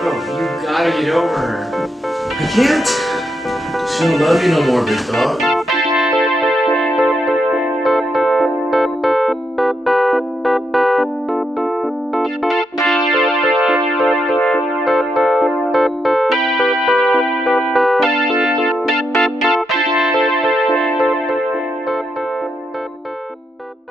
Bro, you gotta get over her. I can't. She don't love you no more, big dog.